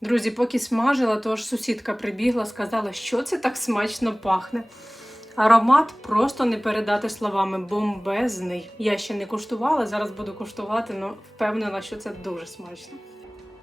Друзі, поки смажила, то аж сусідка прибігла, сказала, що це так смачно пахне. Аромат просто не передати словами, бомбезний. Я ще не куштувала, зараз буду куштувати, але впевнена, що це дуже смачно.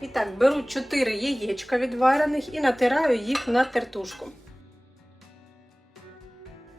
І так, беру 4 яєчка відварених і натираю їх на тертушку.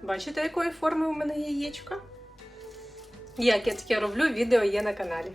Бачите, якої форми у мене яєчка? Як я таке роблю, відео є на каналі.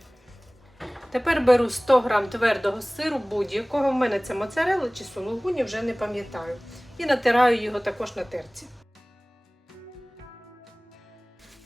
Тепер беру 100 г твердого сиру будь-якого. В мене це моцарелла чи сулугуні, вже не пам'ятаю. І натираю його також на терці.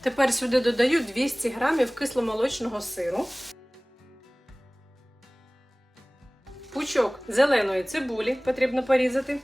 Тепер сюди додаю 200 г кисломолочного сиру. Пучок зеленої цибулі потрібно порізати.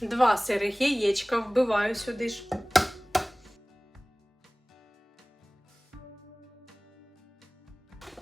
Два сирих яєчка вбиваю сюди ж.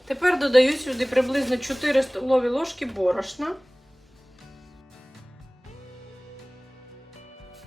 Тепер додаю сюди приблизно 4 столові ложки борошна.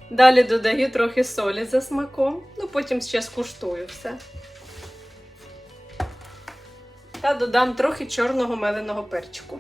Далі додаю трохи солі за смаком, ну потім ще скуштую все. Та додам трохи чорного меленого перчику.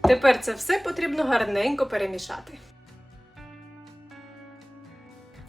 Тепер це все потрібно гарненько перемішати.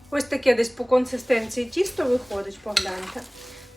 Ось таке десь по консистенції тісто виходить, погляньте.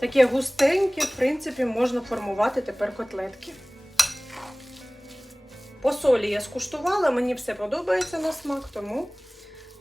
Таке густеньке, в принципі, можна формувати тепер котлетки. По солі я скуштувала, мені все подобається на смак, тому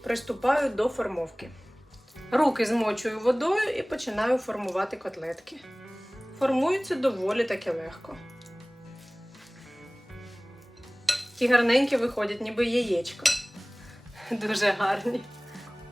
приступаю до формовки. Руки змочую водою і починаю формувати котлетки. Формуються доволі таки легко. Ті гарненькі виходять, ніби яєчко. Дуже гарні.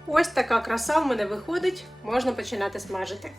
Ось така краса в мене виходить, можна починати смажити.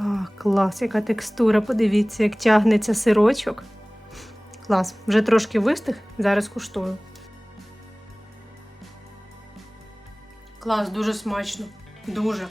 А, клас, яка текстура. Подивіться, як тягнеться сирочок. Клас, вже трошки вистиг, зараз куштую. Клас, дуже смачно. Дуже.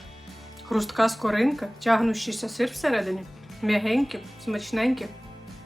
Хрустка скоринка, тягнущийся сир всередині. М'ягенький, смачненький.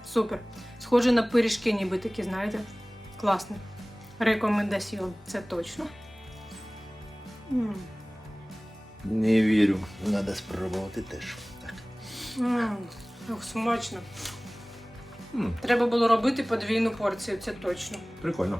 Супер. Схоже на пиріжки, ніби такі, знаєте. Класний. Рекомендаціон, це точно. М. Не вірю. Треба спробувати теж. М, Ох, смачно. М, Треба було робити подвійну порцію, це точно. прикольно.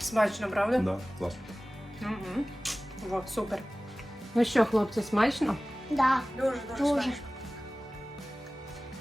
Смачно, правда? Да, клас. Угу. Во, супер. Ну що, хлопці, смачно? Да. Дуже, Дуже. смачно.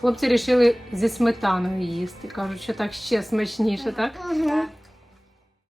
Хлопці вирішили зі сметаною їсти. Кажуть, що так ще смачніше, так? Угу.